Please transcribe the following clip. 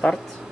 start.